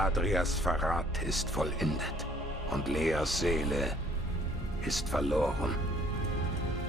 Adrias Verrat ist vollendet und Leas Seele ist verloren.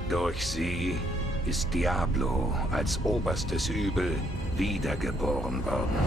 Durch sie ist Diablo als oberstes Übel wiedergeboren worden.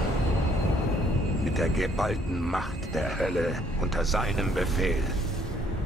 Mit der geballten Macht der Hölle unter seinem Befehl.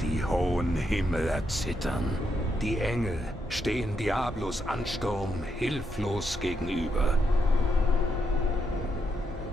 Die hohen Himmel erzittern. Die Engel stehen Diablos Ansturm hilflos gegenüber.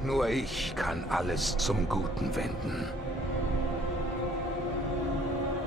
Nur ich kann alles zum Guten wenden.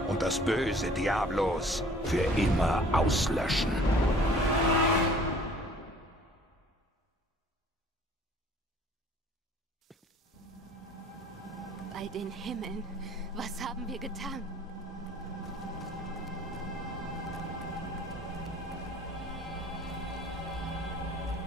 Und das böse Diablos für immer auslöschen. Bei den Himmeln, was haben wir getan?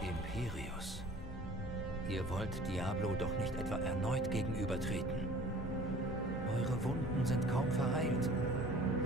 Imperius. Ihr wollt Diablo doch nicht etwa erneut gegenübertreten. Eure Wunden sind kaum verheilt.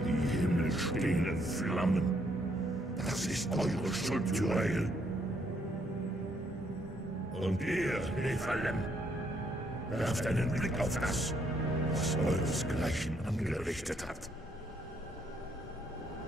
Die Himmel stehen in Flammen. Das ist eure Schuld, Tyrael. Und ihr, Nephalem, werft einen Blick auf das, was euresgleichen angerichtet hat.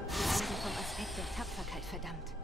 Werden vom Aspekt der Tapferkeit verdammt.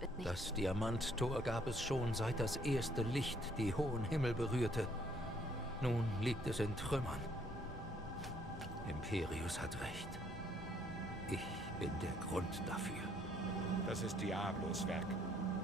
Das wird nicht... Das Diamanttor gab es schon, seit das erste Licht die hohen Himmel berührte. Nun liegt es in Trümmern. Imperius hat recht. Ich bin der Grund dafür. Das ist Diablos Werk.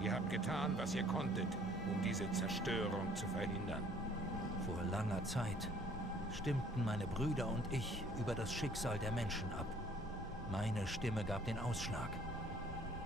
Ihr habt getan, was ihr konntet, um diese Zerstörung zu verhindern. Vor langer Zeit stimmten meine Brüder und ich über das Schicksal der Menschen ab. Meine Stimme gab den Ausschlag.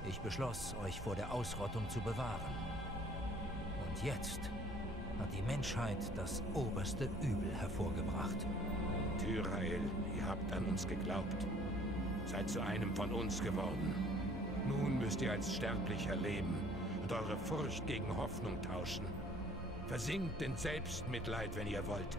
Ich beschloss, euch vor der Ausrottung zu bewahren. Und jetzt hat die Menschheit das oberste Übel hervorgebracht. Tyrael, ihr habt an uns geglaubt. Seid zu einem von uns geworden. Nun müsst ihr als Sterblicher leben und eure Furcht gegen Hoffnung tauschen. Versinkt in Selbstmitleid, wenn ihr wollt.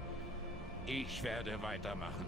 Ich werde weitermachen.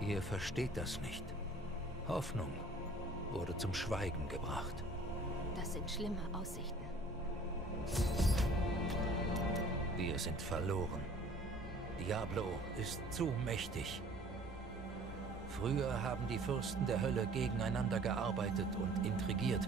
Ihr versteht das nicht. Hoffnung wurde zum Schweigen gebracht. Das sind schlimme Aussichten. Wir sind verloren. Diablo ist zu mächtig. Früher haben die Fürsten der Hölle gegeneinander gearbeitet und intrigiert.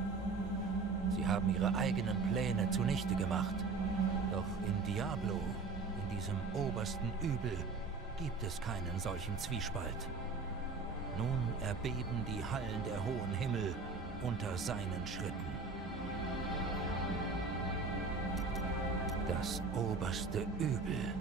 Sie haben ihre eigenen Pläne zunichte gemacht. Doch in Diablo, in diesem obersten Übel, gibt es keinen solchen Zwiespalt. Nun erbeben die Hallen der hohen Himmel unter seinen Schritten. Das oberste Übel.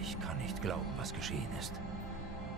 Ich kann nicht glauben, was geschehen ist.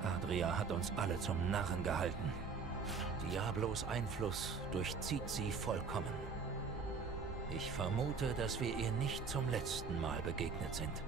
Adria hat uns alle zum Narren gehalten. Diablos Einfluss durchzieht sie vollkommen. Ich vermute, dass wir ihr nicht zum letzten Mal begegnet sind.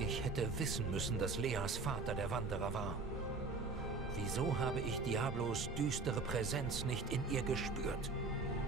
Ich hätte wissen müssen, dass Leas Vater der Wanderer war. Wieso habe ich Diablos düstere Präsenz nicht in ihr gespürt?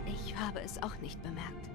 Ich habe es auch nicht bemerkt.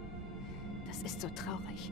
Das ist so traurig.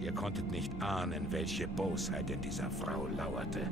Ihr konntet nicht ahnen, welche Bosheit in dieser Frau lauerte.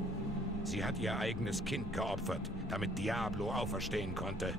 Sie hat ihr eigenes Kind geopfert, damit Diablo auferstehen konnte.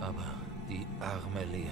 Aber die arme Lea.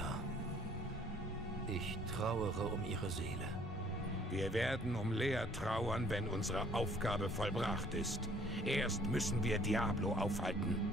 Ich trauere um ihre Seele. Wir werden um Lea trauern, wenn unsere Aufgabe vollbracht ist. Erst müssen wir Diablo aufhalten.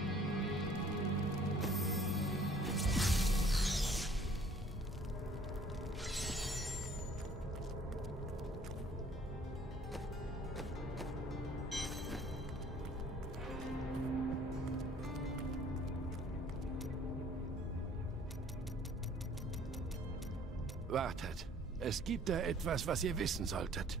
Wartet. Es gibt da etwas, was ihr wissen solltet,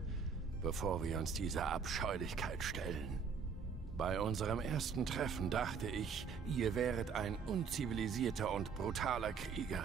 bevor wir uns dieser Abscheulichkeit stellen. Bei unserem ersten Treffen dachte ich, ihr wäret ein unzivilisierter und brutaler Krieger.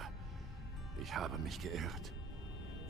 Ich habe mich geirrt.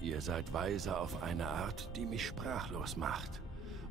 Ihr seid weise auf eine Art, die mich sprachlos macht.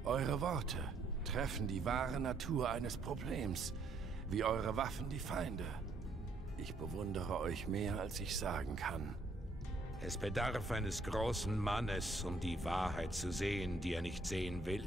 Eure Worte treffen die wahre Natur eines Problems, wie eure Waffen die Feinde. Ich bewundere euch mehr, als ich sagen kann. Es bedarf eines großen Mannes, um die Wahrheit zu sehen, die er nicht sehen will.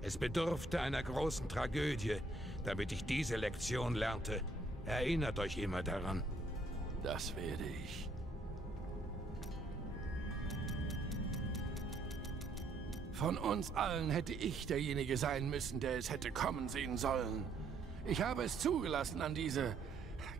Es bedurfte einer großen Tragödie, damit ich diese Lektion lernte. Erinnert euch immer daran. Das werde ich. Von uns allen hätte ich derjenige sein müssen, der es hätte kommen sehen sollen. Ich habe es zugelassen, an diese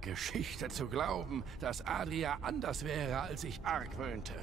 Geschichte zu glauben, dass Adria anders wäre, als ich argwöhnte.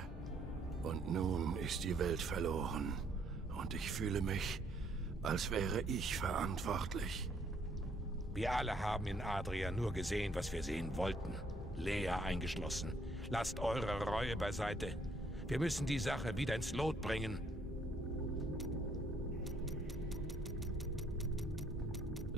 Und nun ist die Welt verloren. Und ich fühle mich, als wäre ich verantwortlich. Wir alle haben in Adria nur gesehen, was wir sehen wollten. Lea eingeschlossen. Lasst eure Reue beiseite. Wir müssen die Sache wieder ins Lot bringen.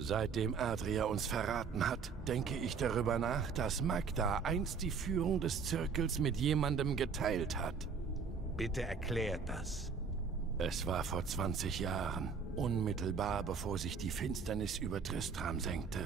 Seitdem Adria uns verraten hat, denke ich darüber nach, dass Magda einst die Führung des Zirkels mit jemandem geteilt hat. Bitte erklärt das. Es war vor 20 Jahren, unmittelbar bevor sich die Finsternis über Tristram senkte.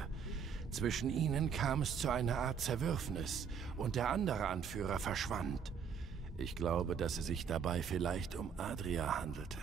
Zwischen ihnen kam es zu einer Art Zerwürfnis und der andere Anführer verschwand. Ich glaube, dass es sich dabei vielleicht um Adria handelte.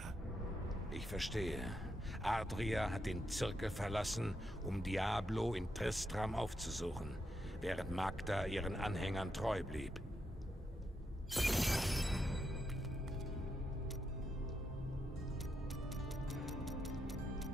Ich verstehe. Adria hat den Zirkel verlassen, um Diablo in Tristram aufzusuchen, während Magda ihren Anhängern treu blieb.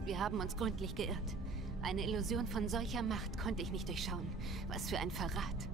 Wir haben uns gründlich geirrt. Eine Illusion von solcher Macht konnte ich nicht durchschauen. Was für ein Verrat.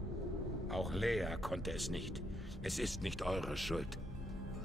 Auch Lea konnte es nicht. Es ist nicht eure Schuld.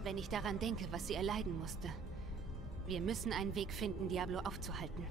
Wenn ich daran denke, was sie erleiden musste. Wir müssen einen Weg finden, Diablo aufzuhalten.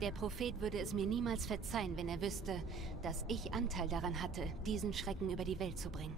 Der Prophet würde es mir niemals verzeihen, wenn er wüsste, dass ich Anteil daran hatte, diesen Schrecken über die Welt zu bringen.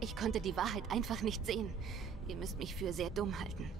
Ich konnte die Wahrheit einfach nicht sehen. Ihr müsst mich für sehr dumm halten.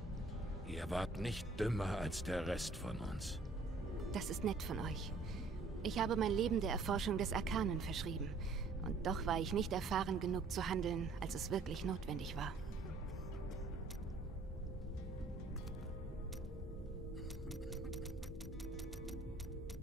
Ihr wart nicht dümmer als der Rest von uns. Das ist nett von euch. Ich habe mein Leben der Erforschung des Arkanen verschrieben. Und doch war ich nicht erfahren genug zu handeln, als es wirklich notwendig war.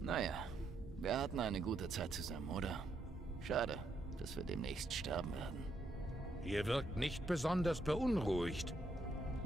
Naja, wir hatten eine gute Zeit zusammen, oder? Schade, dass wir demnächst sterben werden. Ihr wirkt nicht besonders beunruhigt.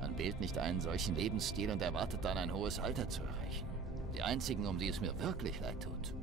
Man wählt nicht einen solchen Lebensstil und erwartet dann ein hohes Alter zu erreichen. Die einzigen, um die es mir wirklich leid tut,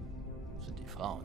sind die Frauen.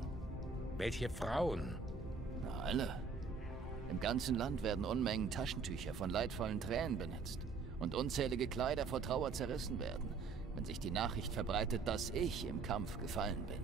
Welche Frauen? Alle. Im ganzen Land werden Unmengen Taschentücher von leidvollen Tränen benutzt und unzählige Kleider vor Trauer zerrissen werden, wenn sich die Nachricht verbreitet, dass ich im Kampf gefallen bin.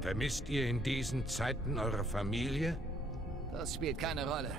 Vermisst ihr in diesen Zeiten eure Familie? Das spielt keine Rolle.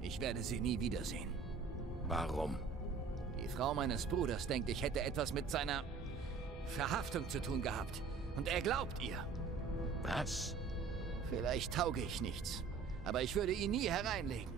Ich werde sie nie wiedersehen. Warum? Die Frau meines Bruders denkt, ich hätte etwas mit seiner Verhaftung zu tun gehabt. Und er glaubt ihr. Was? Vielleicht tauge ich nichts. Aber ich würde ihn nie hereinlegen.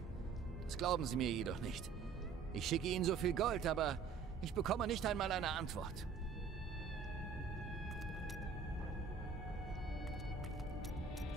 Das glauben sie mir jedoch nicht. Ich schicke ihnen so viel Gold, aber ich bekomme nicht einmal eine Antwort.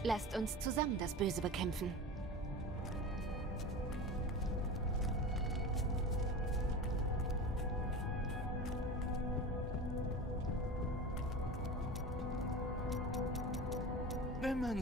Lasst uns zusammen das Böse bekämpfen.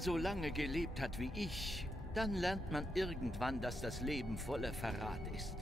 So lange gelebt hat wie ich, dann lernt man irgendwann, dass das Leben voller Verrat ist.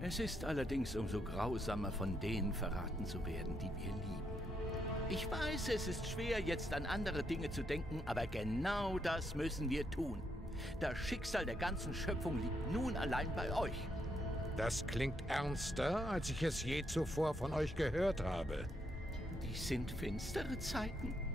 Es ist allerdings umso grausamer, von denen verraten zu werden, die wir lieben. Ich weiß, es ist schwer, jetzt an andere Dinge zu denken, aber genau das müssen wir tun. Das Schicksal der ganzen Schöpfung liegt nun allein bei euch. Das klingt ernster, als ich es je zuvor von euch gehört habe. Dies sind finstere Zeiten.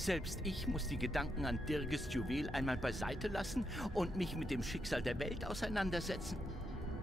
Selbst ich muss die Gedanken an Dirges Juwel einmal beiseite lassen und mich mit dem Schicksal der Welt auseinandersetzen.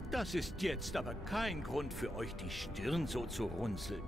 Das ist jetzt aber kein Grund für euch, die Stirn so zu runzeln.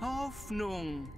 Hoffnung!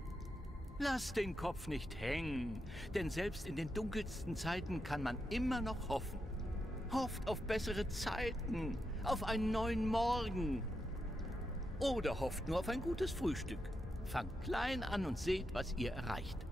Lasst den Kopf nicht hängen, denn selbst in den dunkelsten Zeiten kann man immer noch hoffen. Hofft auf bessere Zeiten, auf einen neuen Morgen. Oder hofft nur auf ein gutes Frühstück. Fangt klein an und seht, was ihr erreicht.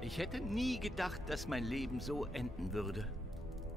Ich hätte nie gedacht, dass mein Leben so enden würde.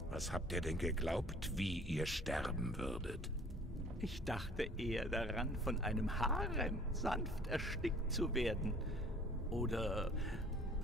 Was habt ihr denn geglaubt, wie ihr sterben würdet? Ich dachte eher daran, von einem Harem sanft erstickt zu werden. Oder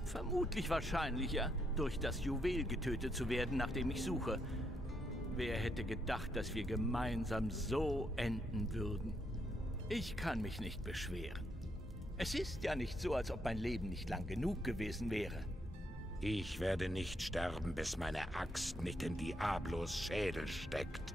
vermutlich wahrscheinlicher, durch das Juwel getötet zu werden, nach dem ich suche. Wer hätte gedacht, dass wir gemeinsam so enden würden? Ich kann mich nicht beschweren. Es ist ja nicht so, als ob mein Leben nicht lang genug gewesen wäre. Ich werde nicht sterben, bis meine Axt nicht in Diablos Schädel steckt.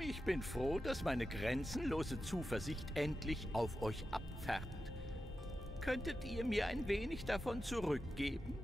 Ich bin froh, dass meine grenzenlose Zuversicht endlich auf euch abfärbt. Könntet ihr mir ein wenig davon zurückgeben?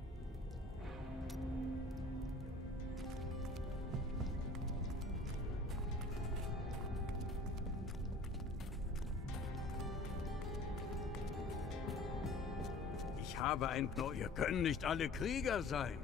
Habe ein... No, ihr können nicht alle Krieger sein.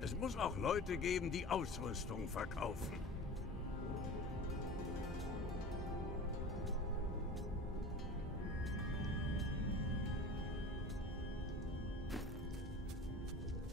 Es muss auch Leute geben, die Ausrüstung verkaufen.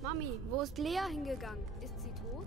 Mami, wo ist Lea hingegangen? Ist sie tot?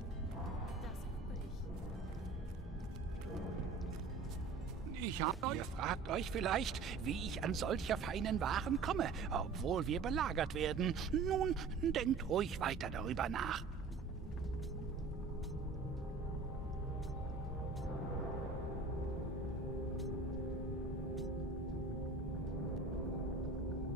Ich. Ich hab euch... Ihr fragt euch vielleicht, wie ich an solcher feinen Waren komme, obwohl wir belagert werden. Nun, denkt ruhig weiter darüber nach.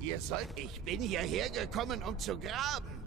Ihr sollt... Ich bin hierher gekommen, um zu graben.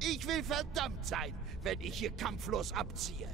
Ich will verdammt sein, wenn ich hier kampflos abziehe.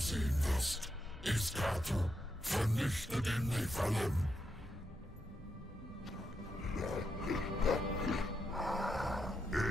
Sehen wirst. Iskatu, vernichte den Nephalem.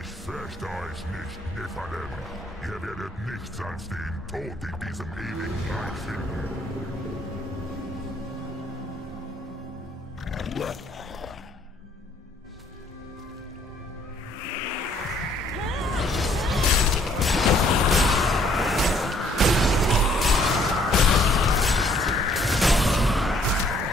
Ich fürchte euch nicht, Nephalem. Ihr werdet nichts als den Tod in diesem ewigen Leid finden.